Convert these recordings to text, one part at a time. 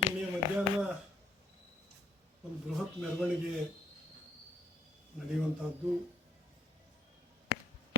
ನಿನ್ನೆ ಮಧ್ಯಾಹ್ನ ಒಂದು ಬೃಹತ್ ಮೆರವಣಿಗೆ ನಡೆಯುವಂಥದ್ದು.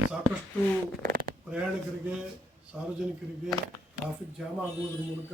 ಸಾಕಷ್ಟು ಪ್ರಯಾಣಿಕರಿಗೆ, ಸಾರ್ವಜನಿಕರಿಗೆ ಟ್ರಾಫಿಕ್ ಜಾಮ್ ಆಗುವುದರ ಮೂಲಕ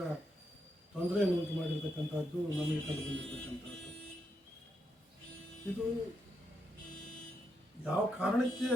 ತೊಂದರೆಯನ್ನು ಉಂಟು ಮಾಡಿರ್ತಕ್ಕಂಥದ್ದು ನಮಗೆ ಕಂಡುಬಂದಿರತಕ್ಕಂಥದ್ದು. ಇದು ಯಾವ ಕಾರಣಕ್ಕೆ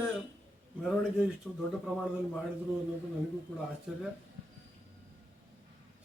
ಮೆರವಣಿಗೆ ಇಷ್ಟು ದೊಡ್ಡ ಪ್ರಮಾಣದಲ್ಲಿ ಮಾಡಿದ್ರು ಅನ್ನೋದು ನನಗೂ ಕೂಡ ಆಶ್ಚರ್ಯ.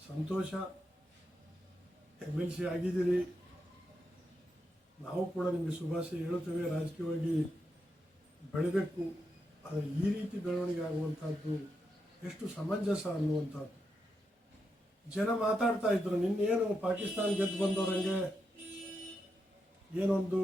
ಸಂತೋಷ. ಎಂ ಎಲ್ ಸಿ ಆಗಿದ್ದೀರಿ. ನಾವು ಕೂಡ ನಿಮಗೆ ಶುಭಾಶಯ ಹೇಳುತ್ತೇವೆ. ರಾಜಕೀಯವಾಗಿ ಬೆಳಿಬೇಕು. ಆದರೆ ಈ ರೀತಿ ಬೆಳವಣಿಗೆ ಆಗುವಂಥದ್ದು ಎಷ್ಟು ಸಮಂಜಸ ಅನ್ನುವಂಥದ್ದು ಜನ ಮಾತಾಡ್ತಾ ಇದ್ರು, ನಿನ್ನೇನು ಪಾಕಿಸ್ತಾನ ಗೆದ್ದು ಬಂದವರಂಗೆ ಏನೊಂದು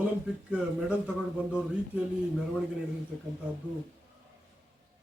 ಒಲಿಂಪಿಕ್ ಮೆಡಲ್ ತಗೊಂಡು ಬಂದವ್ರ ರೀತಿಯಲ್ಲಿ ಮೆರವಣಿಗೆ ನಡೆದಿರ್ತಕ್ಕಂಥದ್ದು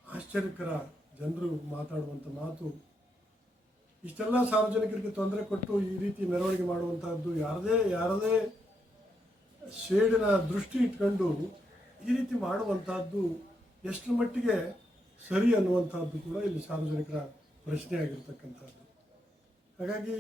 ಆಶ್ಚರ್ಯಕರ ಜನರು ಮಾತಾಡುವಂಥ ಮಾತು. ಇಷ್ಟೆಲ್ಲ ಸಾರ್ವಜನಿಕರಿಗೆ ತೊಂದರೆ ಕೊಟ್ಟು ಈ ರೀತಿ ಮೆರವಣಿಗೆ ಮಾಡುವಂತಹದ್ದು ಯಾರದೇ ಯಾರದೇ ಶೇಡಿನ ದೃಷ್ಟಿ ಇಟ್ಕೊಂಡು ಈ ರೀತಿ ಮಾಡುವಂತಹದ್ದು ಎಷ್ಟು ಮಟ್ಟಿಗೆ ಸರಿ ಅನ್ನುವಂಥದ್ದು ಕೂಡ ಇಲ್ಲಿ ಸಾರ್ವಜನಿಕರ ಪ್ರಶ್ನೆ ಆಗಿರ್ತಕ್ಕಂಥದ್ದು ಹಾಗಾಗಿ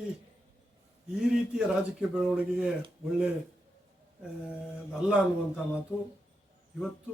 ಈ ರೀತಿಯ ರಾಜಕೀಯ ಬೆಳವಣಿಗೆಗೆ ಒಳ್ಳೆ ಅಲ್ಲ ಅನ್ನುವಂಥ ಮಾತು. ಇವತ್ತು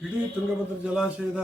ಇಡೀ ತುಂಗಭದ್ರ ಜಲಾಶಯದ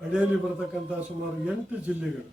ಅಡಿಯಲ್ಲಿ ಬರತಕ್ಕಂಥ ಸುಮಾರು ಎಂಟು ಜಿಲ್ಲೆಗಳು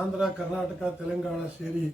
ಆಂಧ್ರ, ಕರ್ನಾಟಕ, ತೆಲಂಗಾಣ ಸೇರಿ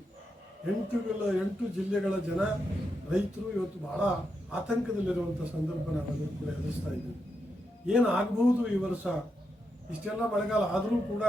ಎಂಟುಗಳ, ಎಂಟು ಜಿಲ್ಲೆಗಳ ಜನ ರೈತರು ಇವತ್ತು ಬಹಳ ಆತಂಕದಲ್ಲಿರುವಂಥ ಸಂದರ್ಭ ನಾವೆಲ್ಲರೂ ಕೂಡ ಎದುರಿಸ್ತಾ ಇದ್ದೀವಿ ಏನು ಆಗಬಹುದು ಈ ವರ್ಷ? ಇಷ್ಟೆಲ್ಲ ಮಳೆಗಾಲ ಆದರೂ ಕೂಡ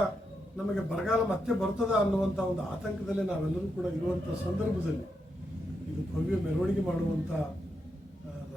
ನಮಗೆ ಬರಗಾಲ ಮತ್ತೆ ಬರ್ತದ ಅನ್ನುವಂಥ ಒಂದು ಆತಂಕದಲ್ಲಿ ನಾವೆಲ್ಲರೂ ಕೂಡ ಇರುವಂಥ ಸಂದರ್ಭದಲ್ಲಿ ಇದು ಭವ್ಯ ಮೆರವಣಿಗೆ ಮಾಡುವಂಥ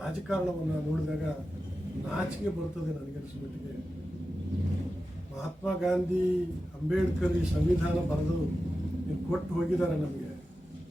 ರಾಜಕಾರಣವನ್ನು ನೋಡಿದಾಗ ನಾಚಿಕೆ ಬರ್ತದೆ ನನಗೆ ಮಟ್ಟಿಗೆ. ಮಹಾತ್ಮ ಗಾಂಧಿ ಅಂಬೇಡ್ಕರ್ ಈ ಸಂವಿಧಾನ ಬರೆದು ಕೊಟ್ಟು ಹೋಗಿದ್ದಾರೆ ನಮಗೆ.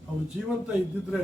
ಅವ್ರು ಜೀವಂತ ಇದ್ದಿದ್ರೆ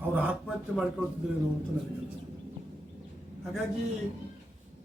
ಅವ್ರು ಆತ್ಮಹತ್ಯೆ ಮಾಡ್ಕೊಳ್ತಿದ್ರೇನೋ ಅಂತ ನನಗೆ ಹಾಗಾಗಿ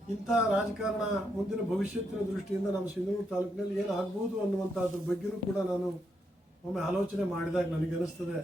ಇಂಥ ರಾಜಕಾರಣ ಮುಂದಿನ ಭವಿಷ್ಯತ್ತಿನ ದೃಷ್ಟಿಯಿಂದ ನಮ್ಮ ಸಿಂಧನೂರು ತಾಲೂಕಿನಲ್ಲಿ ಏನು ಆಗ್ಬೋದು ಅನ್ನುವಂಥದ್ರ ಬಗ್ಗೆನೂ ಕೂಡ ನಾನು ಒಮ್ಮೆ ಆಲೋಚನೆ ಮಾಡಿದಾಗ ನನಗನ್ನಿಸ್ತದೆ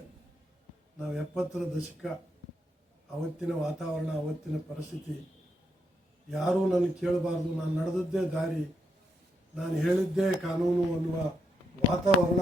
ನಾವು ಎಪ್ಪತ್ತರ ದಶಕ, ಅವತ್ತಿನ ವಾತಾವರಣ, ಅವತ್ತಿನ ಪರಿಸ್ಥಿತಿ ಯಾರೂ ನನಗೆ ಕೇಳಬಾರ್ದು, ನಾನು ನಡೆದದ್ದೇ ದಾರಿ. ನಾನು ಹೇಳಿದ್ದೇ ಕಾನೂನು ಅನ್ನುವ ವಾತಾವರಣ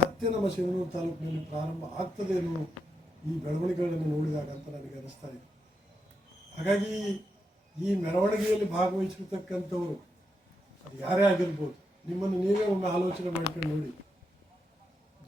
ಮತ್ತೆ ನಮ್ಮ ಶಿವನೂರು ತಾಲೂಕಿನಲ್ಲಿ ಪ್ರಾರಂಭ ಆಗ್ತದೆ ಅನ್ನೋ ಈ ಬೆಳವಣಿಗೆಗಳನ್ನು ನೋಡಿದಾಗ ಅಂತ ನನಗೆ ಅನಿಸ್ತಾ ಇದೆ. ಹಾಗಾಗಿ ಈ ಮೆರವಣಿಗೆಯಲ್ಲಿ ಭಾಗವಹಿಸಿರ್ತಕ್ಕಂಥವ್ರು ಅದು ಯಾರೇ ಆಗಿರ್ಬೋದು, ನಿಮ್ಮನ್ನು ನೀವೇ ಒಮ್ಮೆ ಆಲೋಚನೆ ಮಾಡ್ಕೊಂಡು ನೋಡಿ.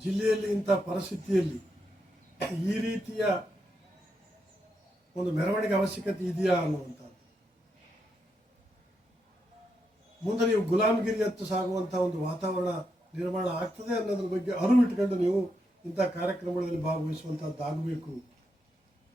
ಜಿಲ್ಲೆಯಲ್ಲಿ ಇಂಥ ಪರಿಸ್ಥಿತಿಯಲ್ಲಿ ಈ ರೀತಿಯ ಒಂದು ಮೆರವಣಿಗೆ ಅವಶ್ಯಕತೆ ಇದೆಯಾ ಅನ್ನುವಂಥದ್ದು. ಮುಂದೆ ನೀವು ಗುಲಾಮಗಿರಿಯತ್ತ ಸಾಗುವಂಥ ಒಂದು ವಾತಾವರಣ ನಿರ್ಮಾಣ ಆಗ್ತದೆ ಅನ್ನೋದ್ರ ಬಗ್ಗೆ ಅರಿವು ಇಟ್ಕೊಂಡು ನೀವು ಇಂಥ ಕಾರ್ಯಕ್ರಮಗಳಲ್ಲಿ ಭಾಗವಹಿಸುವಂಥದ್ದಾಗಬೇಕು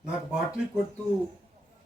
ನಾಲ್ಕು ಬಾಟ್ಲಿ ಕೊಟ್ಟು,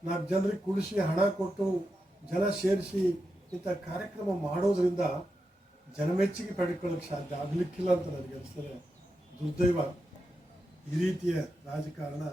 ನಾಲ್ಕು ಜನರಿಗೆ ಕುಡಿಸಿ, ಹಣ ಕೊಟ್ಟು, ಜನ ಸೇರಿಸಿ ಇಂಥ ಕಾರ್ಯಕ್ರಮ ಮಾಡೋದ್ರಿಂದ ಜನಮೆಚ್ಚುಗೆ ಪಡ್ಕೊಳ್ಳೋಕೆ ಸಾಧ್ಯ ಆಗಲಿಕ್ಕಿಲ್ಲ ಅಂತ ನನಗೆ ಅನಿಸ್ತದೆ. ದುರ್ದೈವ ಈ ರೀತಿಯ ರಾಜಕಾರಣ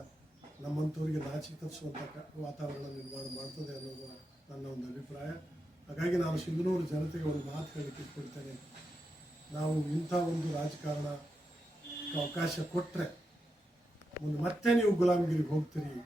ನಮ್ಮಂಥವ್ರಿಗೆ ನಾಚಿಕೆ ತರಿಸುವಂಥ ವಾತಾವರಣ ನಿರ್ಮಾಣ ಮಾಡ್ತದೆ ಅನ್ನೋದು ನನ್ನ ಒಂದು ಅಭಿಪ್ರಾಯ. ಹಾಗಾಗಿ ನಾನು ಸಿಂಧನೂರು ಜನತೆಗೆ ಒಂದು ಮಾತು ಹೇಳಿ ಇಟ್ಕೊಳ್ತೇನೆ ನಾವು ಇಂಥ ಒಂದು ರಾಜಕಾರಣ ಅವಕಾಶ ಕೊಟ್ಟರೆ ಒಂದು ಮತ್ತೆ ನೀವು ಗುಲಾಮಗಿರಿಗೆ ಹೋಗ್ತೀರಿ.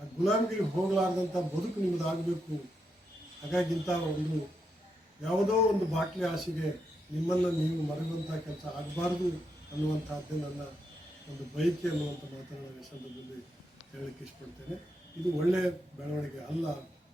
ಆ ಗುಲಾಮಗಿರಿಗೆ ಹೋಗಲಾರ್ದಂಥ ಬದುಕು ನಿಮ್ಮದು ಆಗಬೇಕು ಹಾಗಾಗಿ ಇಂಥ ಒಂದು ಯಾವುದೋ ಒಂದು ಬಾಟ್ಲಿ ಆಸೆಗೆ ನಿಮ್ಮನ್ನು ನೀವು ಮರೆಯುವಂಥ ಕೆಲಸ ಆಗಬಾರ್ದು ಅನ್ನುವಂಥದ್ದೇ ನನ್ನ ಒಂದು ಬಯಕೆ ಅನ್ನುವಂಥ ಈ ಸಂದರ್ಭದಲ್ಲಿ ಹೇಳಕ್ಕೆ ಇಷ್ಟಪಡ್ತೇನೆ. ಇದು ಒಳ್ಳೆಯ ಬೆಳವಣಿಗೆ ಅಲ್ಲ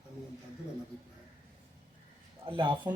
ಅನ್ನುವಂಥದ್ದು ನನ್ನ ಅಭಿಪ್ರಾಯ. ಅಲ್ಲಿ ಆಫ್